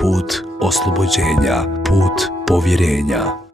put oslobođenja, put povjerenja.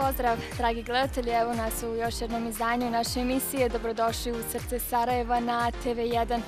Pozdrav, dragi gledatelji. Evo nas u još jednom izdanju naše emisije. Dobrodošli u srce Sarajeva na TV1.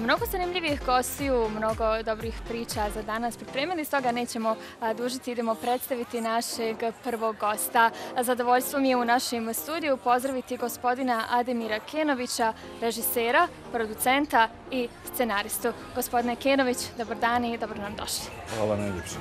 Mnogo zanimljivih gostiju, mnogo dobrih priča za danas pripremili, stoga nećemo dužiti, idemo predstaviti našeg prvog gosta. Zadovoljstvo mi je u našem studiju pozdraviti gospodina Ademira Kenovića, režisera, producenta i scenaristu. Gospodine Kenović, dobar dan i dobro nam došli. Hvala najljepšim.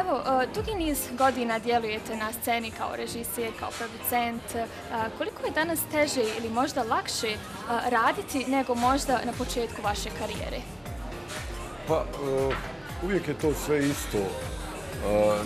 Evo, e, dugi niz godina djelujete na sceni kao režisir, kao producent. E, koliko je danas teže ili možda lakše e, raditi nego možda na početku vaše karijere? Pa, uvijek je to sve isto.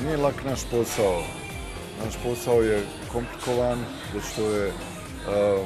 Nije lak naš posao. Naš posao je komplikovan, zato što je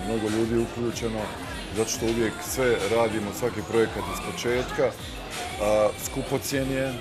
mnogo ljudi uključeno, zato što uvijek sve radimo, svaki projekat iz početka. Skupocijen je,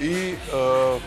i, e,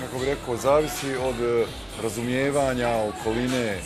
kako bih rekao, zavisi od e, razumijevanja okoline, e,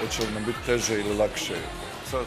hoće li nam biti teže ili lakše. Sad,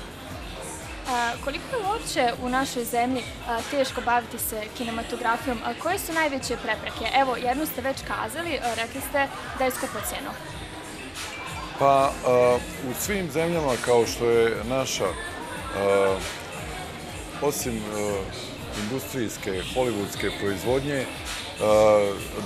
koliko je uopće u našoj zemlji teško baviti se kinematografijom? A koje su najveće prepreke? Evo, jednu ste već kazali, rekli ste da je skupo cijeno. Pa, u svim zemljama kao što je naša, osim industrijske, hollywoodske proizvodnje, e,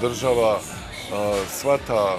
država e, svata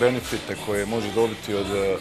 benefite koje može dobiti od e,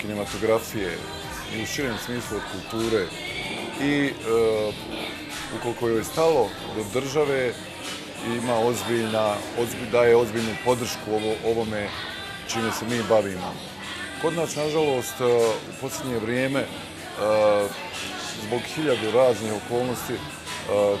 kinematografije i u širem smislu od kulture i ukoliko joj stalo do države ima ozbiljna, daje ozbiljnu podršku ovome čime se mi bavimo. Kod nas, nažalost, u posljednje vrijeme zbog hiljadu raznih okolnosti e,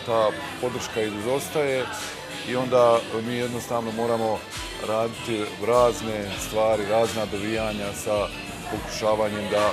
ta podrška izostaje i onda mi jednostavno moramo raditi razne stvari, razna dovijanja sa pokušavanjem da e,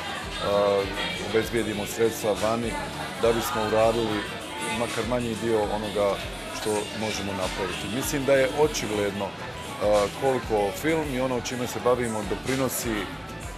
obezbijedimo sredstva vani da bismo uradili makar manji dio onoga što možemo napraviti. Mislim da je očigledno e, koliko film i ono čime se bavimo doprinosi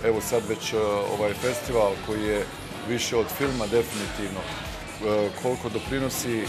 evo sad već ovaj festival koji je više od filma definitivno, e, koliko doprinosi e,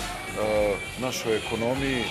našoj ekonomiji,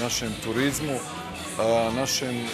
našem turizmu, e, našem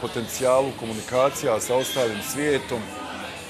potencijalu komunikacija sa ostalim svijetom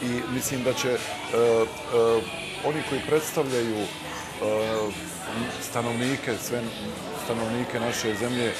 i mislim da će oni koji predstavljaju stanovnike, sve stanovnike naše zemlje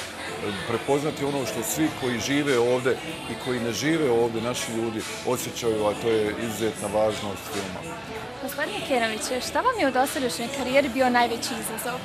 prepoznati ono što svi koji žive ovde i koji ne žive ovde, naši ljudi, osjećaju, a to je izuzetna važnost filma. Dakle, Gospodine Kenović, šta vam je u dosadašnjoj karijeri bio najveći izazov?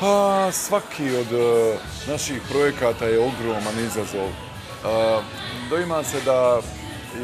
Pa, svaki od uh, naših projekata je ogroman izazov. E, uh, doima se da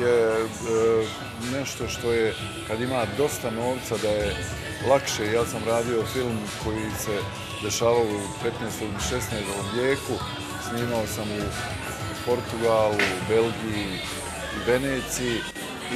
je uh, nešto što je, kad ima dosta novca, da je lakše. Ja sam radio film koji se dešavao u 15. i 16. vijeku. Snimao sam u Portugalu, Belgiji i Veneciji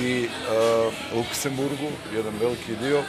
i uh, Luksemburgu, jedan veliki dio. Uh,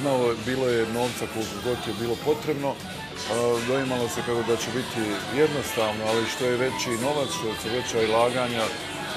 imalo, bilo je novca koliko god je bilo potrebno. Uh, doimalo se kako da će biti jednostavno, ali što je veći novac, što je veća ilaganja,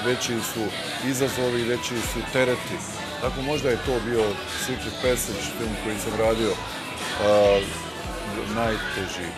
veći su izazovi, veći su tereti. Tako možda je to bio Secret Passage film koji sam radio uh, najteži.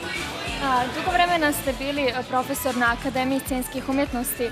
Dugo vremena ste bili e, profesor na Akademiji scenskih umjetnosti.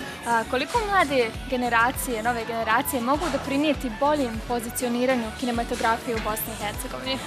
Koliko mlade generacije, nove generacije mogu da prinijeti boljim pozicioniranju kinematografije u Bosni i Hercegovini?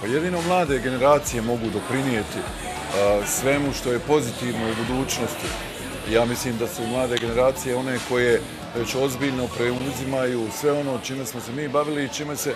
Pa jedino mlade generacije mogu doprinijeti e, svemu što je pozitivno u budućnosti. Ja mislim da su mlade generacije one koje već ozbiljno preuzimaju sve ono čime smo se mi bavili i čime se e,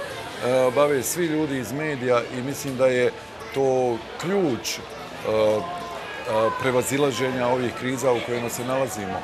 bave svi ljudi iz medija i mislim da je to ključ E, e, prevazilaženja ovih kriza u kojima se nalazimo.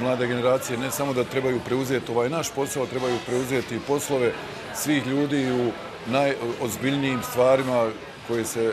Mlade generacije ne samo da trebaju preuzeti ovaj naš posao, trebaju preuzeti i poslove svih ljudi u najozbiljnijim stvarima koje se,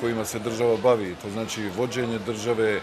kojima se država bavi. To znači vođenje države, e,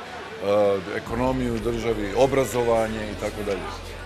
ekonomiju državi, obrazovanje i tako dalje.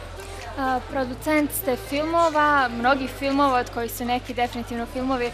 Producent ste filmova, mnogih filmova od kojih su neki definitivno filmovi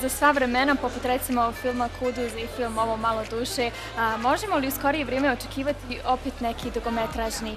za sva vremena, poput recimo filma Kuduz i film Ovo malo duše. Možemo li u skorije vrijeme očekivati opet neki dugometražni e,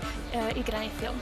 igrani film?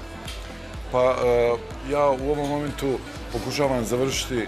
Pa e, ja u ovom momentu pokušavam završiti e,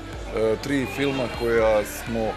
tri filma koja smo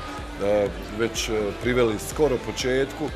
već priveli skoro početku.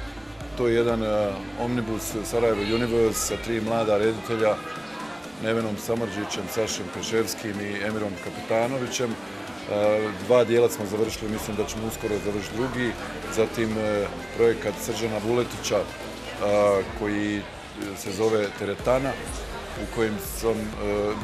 To je jedan omnibus Sarajevo Universe sa tri mlada reditelja, Nevenom Samrđićem, Sašem Peševskim i Emirom Kapitanovićem. E, dva dijela smo završili, mislim da ćemo uskoro završiti drugi. Zatim e, projekat Sržana Vuletića e, koji se zove Teretana u kojem sam,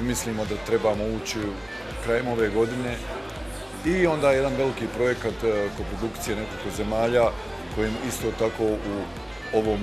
mislimo da trebamo ući krajem ove godine. I onda jedan veliki projekat koprodukcije nekoliko zemalja kojim isto tako u ovom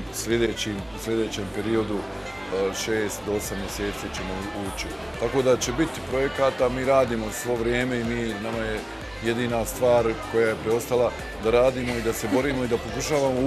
sljedećem periodu e, šest do osam mjeseci ćemo ući. Tako da će biti projekata, mi radimo svo vrijeme i mi, nama je jedina stvar koja je preostala da radimo i da se borimo i da pokušavamo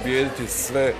ubijediti sve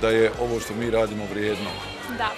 da je ovo što mi radimo vrijedno. Da.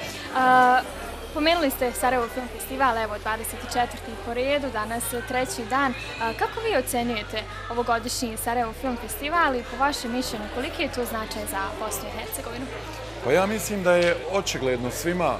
Pomenuli ste Sarajevo Film Festival, evo 24. po redu, danas treći dan. Kako vi ocenjujete ovogodišnji Sarajevo Film Festival i po vašem mišljenju koliki je to značaj za Bosnu i Hercegovinu? Pa ja mislim da je očigledno svima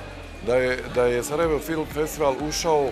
da je Sarajevo Film Festival ušao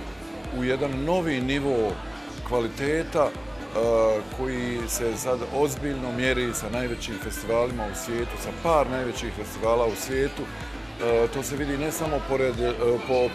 u jedan novi nivo kvaliteta koji se sad ozbiljno mjeri sa najvećim festivalima u svijetu, sa par najvećih festivala u svijetu. E, to se vidi ne samo e,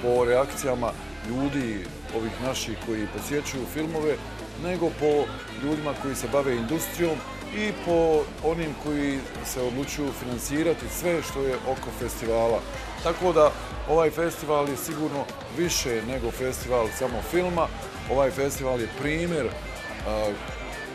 po reakcijama ljudi, ovih naših koji posjećuju filmove, nego po ljudima koji se bave industrijom i po onim koji se odlučuju finansirati sve što je oko festivala. Tako da ovaj festival je sigurno više nego festival samo filma. Ovaj festival je primjer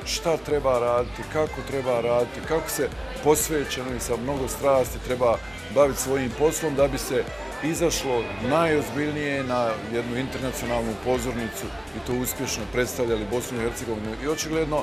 šta treba raditi, kako treba raditi, kako se posvećeno i sa mnogo strasti treba baviti svojim poslom da bi se izašlo najozbiljnije na jednu internacionalnu pozornicu i to uspješno predstavljali Bosnu i Hercegovinu. I očigledno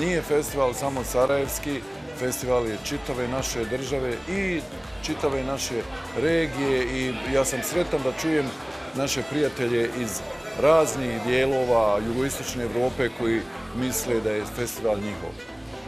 nije festival samo Sarajevski, festival je čitave naše države i čitave naše regije i ja sam sretan da čujem naše prijatelje iz raznih dijelova jugoistočne Evrope koji misle da je festival njihov.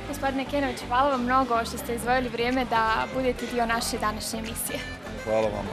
Gospodine Kenović, hvala vam mnogo što ste izvojili vrijeme da budete dio naše današnje emisije. Hvala vama.